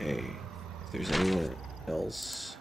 Okay. If there's anyone else.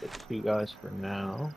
The two guys for now.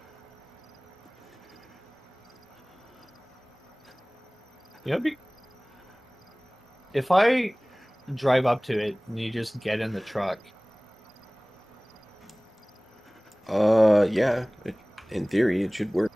You know, be if I drive up to it and you just get in the truck, Uh, yeah. It, in theory, it should work.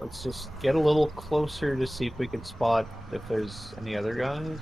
Let's just get a little closer to see if we can spot if there's any other guys.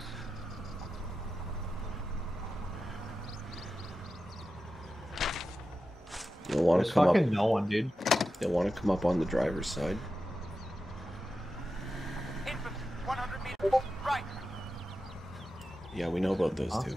You'll want There's to come up. fucking no one, dude. You'll want to come up on the driver's side. Infantry, 100 meters. Right. Yeah, we know about those Huh? two.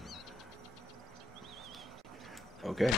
Okay.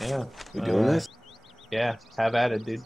Yeah. We doing Uh, this? Yeah, have at it, dude.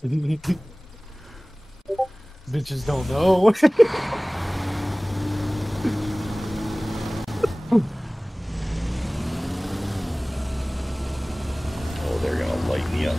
Bitches don't know. Oh, they're gonna light me up.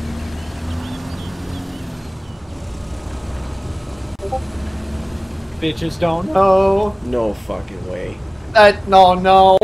Bitches don't know. No fucking way. That no no.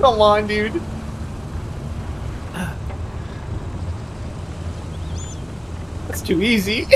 Come on, dude. That's too easy.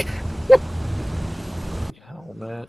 Helmet.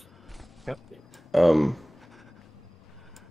Yep. Um.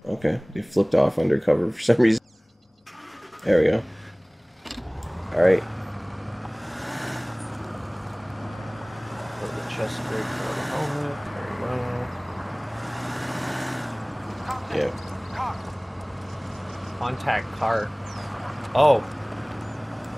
Okay, they flipped off undercover for some reason. There we go. All right. Put the chest straight for the helmet. Very well. Contact. Yeah. Contact car. Oh.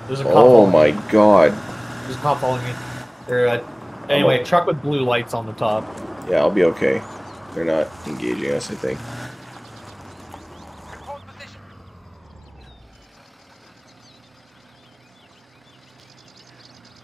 There's a cop Oh my god. There's a cop following me. Or, uh, anyway, truck with blue lights on the top. Yeah, I'll be okay. They're not engaging us, I think.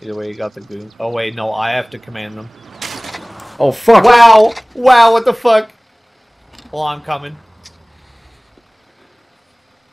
Either way, you got the goon. Oh wait, no, I have to command them. Oh fuck! Wow! Wow, what the fuck? Well, I'm coming.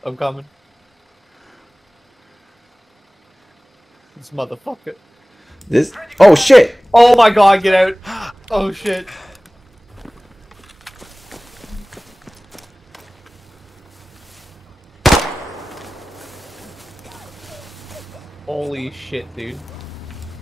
I'm coming. This motherfucker. This. Oh shit! Oh my god, get out! Oh shit. Holy shit, dude.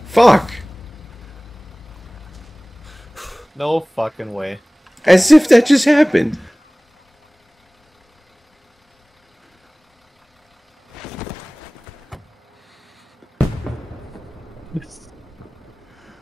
Fuck! No fucking way. As if that just happened.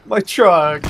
My truck.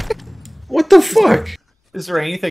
What the fuck? Is there anything